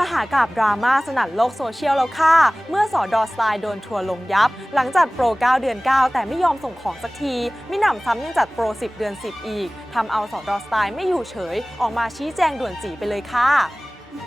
มหากาบดราม่าสนั่นโลกโซเชียลแล้วค่ะ เมื่อสอดอสไตล์โดนทัวร์ลงยับ หลังจัดโปร 9 เดือน 9 แต่ไม่ยอมส่งของสักทีมิหนำซ้ำยังจัดโปร 10 เดือน 10 อีกทำเอาสอดอสไตล์ไม่อยู่เฉย ออกมาชี้แจงด่วนจีไปเลยค่ะ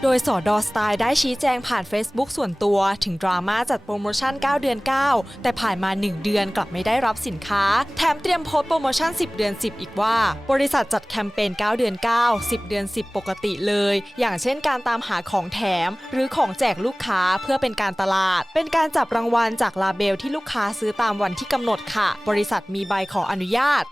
โดยสอดอสไตล์ได้ชี้แจงผ่าน Facebook ส่วนตัว ถึงดราม่าจัดโปรโมชั่น 9 เดือน 9 แต่ผ่านมา 1 เดือนกลับไม่ได้รับสินค้า แถมเตรียมโพสโปรโมชั่น 10 เดือน 10 อีกว่า บริษัทจัดแคมเปญ 9 เดือน 9 10 เดือน 10 ปกติเลย อย่างเช่นการตามหาของแถม หรือของแจกลูกค้าเพื่อเป็นการตลาด เป็นการจับรางวัลจากลาเบลที่ลูกค้าซื้อตามวันที่กำหนดค่ะ บริษัทมีใบขออนุญาต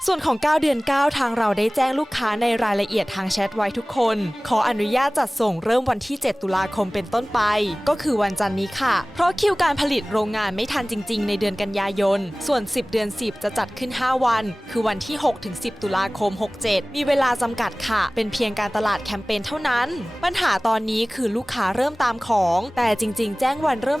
ส่วนของ 9 เดือน 9 ทางเราได้แจ้งลูกค้าในรายละเอียดทางแชทไว้ทุกคน ขออนุญาตจัดส่งเริ่มวันที่ 7 ตุลาคมเป็นต้นไป ก็คือวันจันนี้ค่ะ เพราะคิวการผลิตโรงงานไม่ทันจริง ๆ ในเดือนกันยายน ส่วน 10 เดือน 10 จะจัดขึ้น 5 วัน คือวันที่ 6 ถึง 10 ตุลาคม 67 มีเวลาจำกัดค่ะ เป็นเพียงการตลาดแคมเปญเท่านั้น ปัญหาตอนนี้คือลูกค้าเริ่มตามของ แต่จริง ๆ แจ้งวันเริ่ม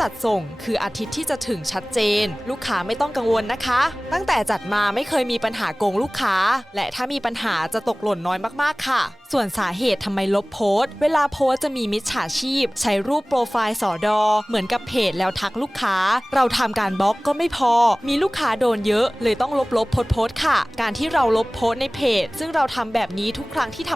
จัดส่ง คืออาทิตย์ที่จะถึงชัดเจน ลูกค้าไม่ต้องกังวลนะคะ ตั้งแต่จัดมาไม่เคยมีปัญหาโกงลูกค้า และถ้ามีปัญหาจะตกหล่นน้อยมากๆค่ะ ส่วนสาเหตุทำไมลบโพสต์ เวลาโพสจะมีมิจฉาชีพ ใช้รูปโปรไฟล์สอดอ เหมือนกับเพจแล้วทักลูกค้า เราทำการบล็อกก็ไม่พอ มีลูกค้าโดนเยอะ เลยต้องลบลบโพสโพสค่ะ การที่เราลบโพสในเพจ ซึ่งเราทำแบบนี้ทุกครั้งที่ท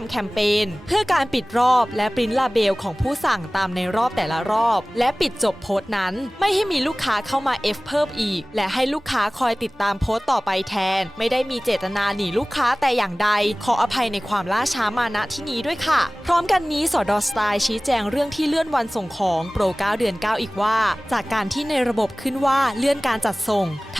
ำแคมเปญเพื่อการปิดรอบและปริ้นลาเบลของผู้สั่งตามในรอบแต่ละรอบ และปิดจบโพสต์นั้น ไม่ให้มีลูกค้าเข้ามา F เพิ่มอีก และให้ลูกค้าคอยติดตามโพสต์ต่อไปแทน ไม่ได้มีเจตนาหนีลูกค้าแต่อย่างใด ขออภัยในความล่าช้ามาณที่นี้ด้วยค่ะ พร้อมกันนี้สอดอสไตลชี้แจงเรื่องที่เลื่อนวันส่งของโปร 9 เดือน 9 อีกว่า จากการที่ในระบบขึ้นว่าเลื่อนการจัดส่ง ท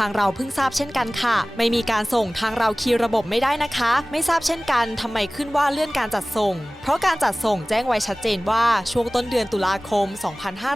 างเราเพิ่งทราบเช่นกันค่ะ ไม่มีการส่งทางเราคีย์ระบบไม่ได้นะคะ ไม่ทราบเช่นกันทำไมขึ้นว่าเลื่อนการจัดส่ง เพราะการจัดส่งแจ้งไว้ชัดเจนว่าช่วงต้นเดือนตุลาคม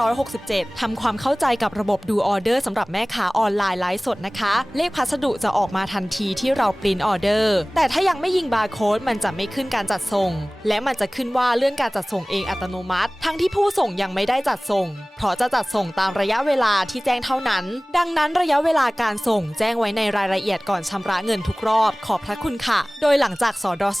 2567ทำความเข้าใจกับระบบดูออเดอร์สำหรับแม่ค้าออนไลน์ไลฟ์สดนะคะ เลขพัสดุจะออกมาทันทีที่เราปริ้นออเดอร์แต่ถ้ายังไม่ยิงบาร์โค้ดมันจะไม่ขึ้นการจัดส่ง และมันจะขึ้นว่าเลื่อนการจัดส่งเองอัตโนมัติ ทั้งที่ผู้ส่งยังไม่ได้จัดส่ง เพราะจะจัดส่งตามระยะเวลาที่แจ้งเท่านั้น ดังนั้นระยะเวลาการส่งแจ้งไว้ในรายละเอียดก่อนชำระเงินทุกรอบ ขอบพระคุณค่ะ โดยหลังจากสอดอส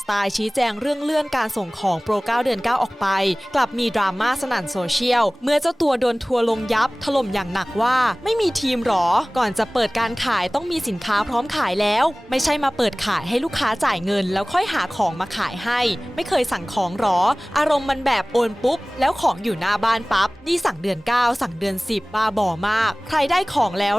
ไตล์ชี้แจงเรื่องเลื่อนการส่งของโปร 9 เดือน 9 ออกไป กลับมีดราม่าสนั่นโซเชียล เมื่อเจ้าตัวโดนทัวร์ลงยับ ถล่มอย่างหนักว่าไม่มีทีมหรอ ก่อนจะเปิดการขายต้องมีสินค้าพร้อมขายแล้ว ไม่ใช่มาเปิดขายให้ลูกค้าจ่ายเงิน แล้วค่อยหาของมาขายให้ ไม่เคยสั่งของหรอ อารมณ์มันแบบโอนปุ๊บ แล้วของอยู่หน้าบ้านปั๊บนี่สั่งเดือน 9 สั่งเดือน 10 บ้าบอมาก ใครได้ของแล้ว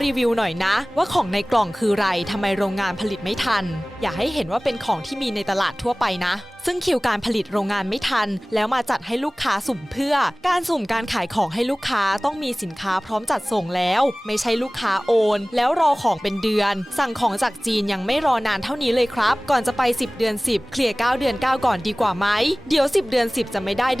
รีวิวหน่อยนะ ว่าของในกล่องคือไรทำไมโรงงานผลิตไม่ทัน อย่าให้เห็นว่าเป็นของที่มีในตลาดทั่วไปนะ ซึ่งคิวการผลิตโรงงานไม่ทัน แล้วมาจัดให้ลูกค้าสุ่มเพื่อ การสุ่มการขายของให้ลูกค้าต้องมีสินค้าพร้อมจัดส่งแล้ว ไม่ใช่ลูกค้าโอน แล้วรอของเป็นเดือน สั่งของจากจีนยังไม่รอนานเท่านี้เลยครับ ก่อนจะไป 10 เดือน 10 เคลียร์9เดือน 9 ก่อนดีกว่าไหมเดี๋ยว 10 เดือน 10 จะไม่ได้เ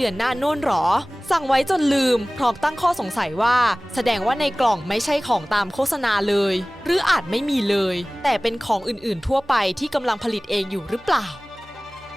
ดือนหน้านู่นหรอสั่งไว้จนลืม พร้อมตั้งข้อสงสัยว่า แสดงว่าในกล่องไม่ใช่ของตามโฆษณาเลย หรืออาจไม่มีเลย แต่เป็นของอื่นๆ ทั่วไปที่กำลังผลิตเองอยู่หรือเปล่า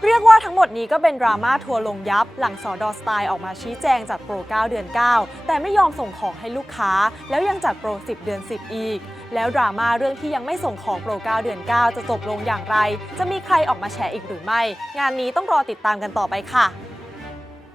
เรียกว่าทั้งหมดนี้ก็เป็นดราม่าทัวร์ลงยับ หลังสอดอสไตล์ออกมาชี้แจงจัดโปร 9 เดือน 9 แต่ไม่ยอมส่งของให้ลูกค้า แล้วยังจัดโปร 10 เดือน 10 อีก แล้วดราม่าเรื่องที่ยังไม่ส่งของโปร 9 เดือน 9 จะจบลงอย่างไร จะมีใครออกมาแฉอีกหรือไม่ งานนี้ต้องรอติดตามกันต่อไปค่ะ